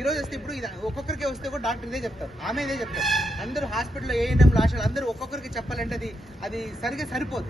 ఈరోజు వస్తే ఇప్పుడు ఇది ఒక్కొక్కరికి వస్తే కూడా డాక్టర్ ఇదే చెప్తారు. ఆమె ఇదే చెప్తారు. అందరూ హాస్పిటల్లో ఏఎన్ఎం ఆశలు అందరూ ఒక్కొక్కరికి చెప్పాలంటే అది అది సరిగ్గా సరిపోదు.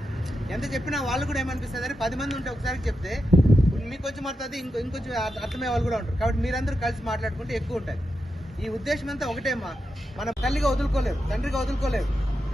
ఎంత చెప్పినా వాళ్ళు కూడా ఏమనిపిస్తుంది అంటే పది మంది ఉంటే ఒకసారి చెప్తే మీకు కొంచెం అర్థం ఇంకో ఇంకొంచెం అర్థమయ్యే వాళ్ళు కూడా ఉంటారు. కాబట్టి మీరందరూ కలిసి మాట్లాడుకుంటే ఎక్కువ ఉంటుంది ఈ ఉద్దేశం అంతా ఒకటేమ్మా మనం తల్లిగా వదులుకోలేము తండ్రిగా వదులుకోలేము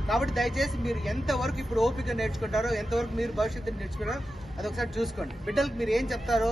కాబట్టి దయచేసి మీరు ఎంతవరకు ఇప్పుడు ఓపిక నేర్చుకుంటారో ఎంతవరకు మీరు భవిష్యత్తుని నేర్చుకుంటారో అది ఒకసారి చూసుకోండి. బిడ్డలకు మీరు ఏం చెప్తారో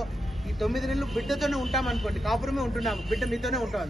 ఈ తొమ్మిది నెలలు బిడ్డతోనే ఉంటామనుకోండి కాపురమే ఉంటున్నాము బిడ్డ మీతోనే ఉంటాం.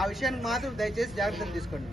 ఆ విషయానికి మాత్రం దయచేసి జాగ్రత్తలు తీసుకోండి.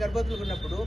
గర్భవతులు ఉన్నప్పుడు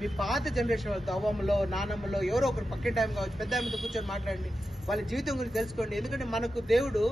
మీ పాత జనరేషన్ వాళ్ళతో అవ్వమ్మలో నానమ్మలో ఎవరో ఒకరు పక్కన టైం కావచ్చు పెద్ద ఆమెతో కూర్చొని మాట్లాడండి. వాళ్ళ జీవితం గురించి తెలుసుకోండి. ఎందుకంటే మనకు దేవుడు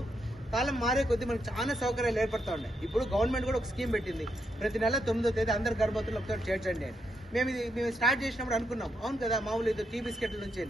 కాలం మారే కొద్దీ మనకు చాలా సౌకర్యాలు ఏర్పడతా ఉన్నాయి. ఇప్పుడు గవర్నమెంట్ కూడా ఒక స్కీమ్ పెట్టింది. ప్రతి నెల తొమ్మిదో తేదీ అందరు గర్భవతులు ఒకసారి చేర్చండి అని. మేము ఇది మేము స్టార్ట్ చేసినప్పుడు అనుకున్నాం. అవును కదా మామూలు ఇది టీ బిస్కెట్ల నుంచి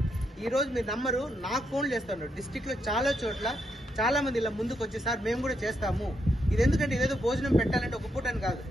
ఈ రోజు మీరు నమ్మరు నాకు ఫోన్ చేస్తాను డిస్టిక్లో చాలా చోట్ల చాలా మంది ఇలా ముందుకు వచ్చి సార్ మేము కూడా చేస్తాము. ఇది ఎందుకంటే ఇదేదో భోజనం పెట్టాలంటే ఒక పూట అని కాదు.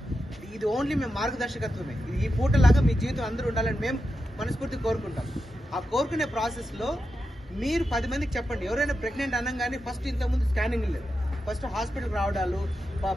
ఇది ఓన్లీ మేము మార్గదర్శకత్వమే. ఇది ఈ పూటలాగా మీ జీవితం అందరూ ఉండాలని మేము మనస్ఫూర్తి కోరుకుంటాం. ఆ కోరుకునే ప్రాసెస్లో మీరు పది మందికి చెప్పండి. ఎవరైనా ప్రెగ్నెంట్ అనగానే ఫస్ట్ ఇంతకుముందు స్కానింగ్ లేదు ఫస్ట్ హాస్పిటల్కి రావడాలు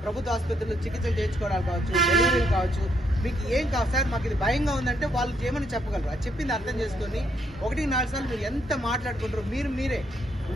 ప్రభుత్వ ఆసుపత్రుల్లో చికిత్సలు చేయించుకోవడాలు కావచ్చు డెలివరీలు కావచ్చు. మీకు ఏం కాదు సార్ మాకు ఇది భయంగా ఉందంటే వాళ్ళు ఏమని చెప్పగలరు? అది చెప్పింది అర్థం చేసుకొని ఒకటి నాలుగు సార్లు మీరు ఎంత మాట్లాడుకుంటారు మీరు మీరే.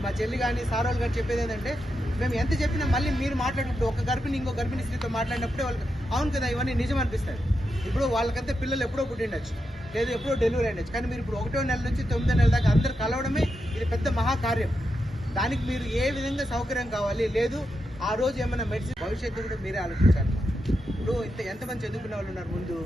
మా చెల్లి కానీ సారోళ్ళు కానీ చెప్పేది ఏంటంటే మేము ఎంత చెప్పినా మళ్ళీ మీరు మాట్లాడినప్పుడు ఒక గర్భిణి ఇంకో గర్భిణి స్త్రీతో మాట్లాడినప్పుడే వాళ్ళకి అవును కదా ఇవన్నీ నిజం అనిపిస్తాయి. ఇప్పుడు వాళ్ళకంతా పిల్లలు ఎప్పుడో పుట్టిండొచ్చు లేదు ఎప్పుడో డెలివరీ అయ్యొచ్చు కానీ మీరు ఇప్పుడు ఒకటో నెల నుంచి తొమ్మిదో నెల దాకా అందరు కలవడమే ఇది పెద్ద మహాకార్యం. దానికి మీరు ఏ విధంగా సౌకర్యం కావాలి? లేదు ఆ రోజు ఏమైనా మెడిసిన్ భవిష్యత్తు కూడా మీరే ఆలోచించాలి. ఇప్పుడు ఇంత ఎంతమంది చదువుకునే వాళ్ళు ఉన్నారు ముందు?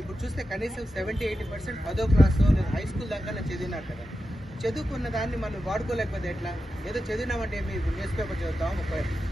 ఇప్పుడు చూస్తే కనీసం సెవెంటీ ఎయిటీ పర్సెంట్ పదో క్లాస్ లేదా హై స్కూల్ దాకా చదివినారు కదా. చదువుకున్న దాన్ని మనం వాడుకోలేకపోతే ఎట్లా? ఏదో చదివినామంటే మీరు న్యూస్ పేపర్ చదువుతాం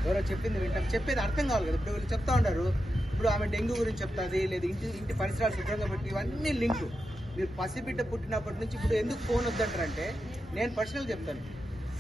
ఎవరో చెప్పింది వింటాం. చెప్పేది అర్థం కావాలి కదా. ఇప్పుడు వీళ్ళు చెప్తా ఉంటారు ఇప్పుడు ఆమె డెంగ్యూ గురించి చెప్తుంది లేదా ఇంటి ఇంటి పరిసరాలు శుభ్రంగా పెట్టి ఇవన్నీ లింకు. మీరు పసిబిడ్డ పుట్టినప్పటి నుంచి ఇప్పుడు ఎందుకు ఫోన్ వద్దంటారంటే నేను పర్సనల్ చెప్తాను.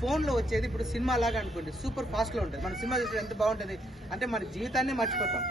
ఫోన్లో వచ్చేది ఇప్పుడు సినిమా లాగా అనుకోండి. సూపర్ ఫాస్ట్లో ఉంటుంది. మన సినిమా చూస్తే ఎంత బాగుంటుంది? అంటే మన జీవితాన్ని మర్చిపోతాం.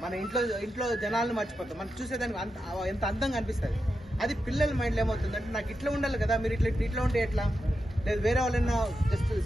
మన ఇంట్లో ఇంట్లో జనాలను మర్చిపోతాం. మనం చూసేదానికి అంత ఎంత అందంగా అనిపిస్తుంది. అది పిల్లల మైండ్లో ఏమవుతుందంటే నాకు ఇట్లా ఉండాలి కదా మీరు ఇట్లా ఇట్లా ఉంటే ఎట్లా? లేదు వేరే వాళ్ళైనా జస్ట్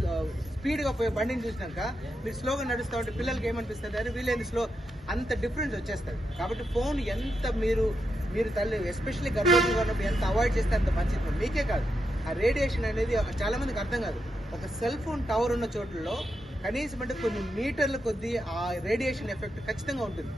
స్పీడ్గా పోయే బండిని చూసినాక మీరు స్లోగా నడుస్తూ ఉంటే పిల్లలకి ఏమనిపిస్తుంది? అరే వీళ్ళేది స్లో అంత డిఫరెన్స్ వచ్చేస్తుంది. కాబట్టి ఫోన్ ఎంత మీరు మీరు తల్లి ఎస్పెషల్లీ గర్భవతిగా ఉన్నప్పుడు ఎంత అవాయిడ్ చేస్తే అంత మంచిది మీకే కాదు. ఆ రేడియేషన్ అనేది ఒక- చాలా మందికి అర్థం కాదు. ఒక సెల్ ఫోన్ టవర్ ఉన్న చోట్లలో కనీసం అంటే కొన్ని మీటర్ల కొద్దీ ఆ రేడియేషన్ ఎఫెక్ట్ ఖచ్చితంగా ఉంటుంది.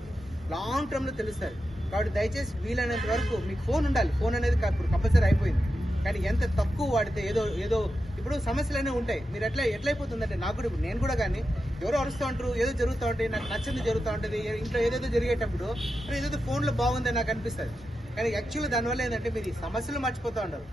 లాంగ్ టర్మ్లో తెలుస్తారు తెలుస్తుంది. కాబట్టి దయచేసి వీలైనంత వరకు మీకు ఫోన్ ఉండాలి. ఫోన్ అనేది ఇప్పుడు కంపల్సరీ అయిపోయింది. కానీ ఎంత తక్కువ వాడితే ఏదో ఏదో ఇప్పుడు సమస్యలనే ఉంటాయి. మీరు ఎట్లా ఎట్లయిపోతుందంటే నాకు కూడా నేను కూడా కానీ ఎవరో అరుస్తూ ఉంటారు ఏదో జరుగుతూ ఉంటాయి నాకు నచ్చింది జరుగుతూ ఉంటుంది ఇంట్లో ఏదేదో జరిగేటప్పుడు అరే ఏదేదో ఫోన్లో బాగుంది నాకు అనిపిస్తుంది. కానీ యాక్చువల్గా దానివల్ల ఏంటంటే మీరు సమస్యలు మర్చిపోతూ ఉండరు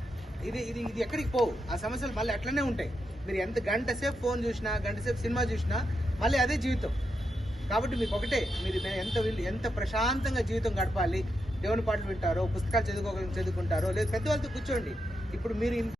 ఇది ఇది ఇది ఎక్కడికి పోవు. ఆ సమస్యలు మళ్ళీ అట్లనే ఉంటాయి. మీరు ఎంత గంట సేపు ఫోన్ చూసినా గంట సేపు సినిమా చూసినా మళ్ళీ అదే జీవితం. కాబట్టి మీకు ఒకటే మీరు నేను ఎంత వీళ్ళు ఎంత ప్రశాంతంగా జీవితం గడపాలి దేవుని పాటలు వింటారో పుస్తకాలు చదువుకో చదువుకుంటారో లేదు పెద్దవాళ్ళతో కూర్చోండి. ఇప్పుడు మీరు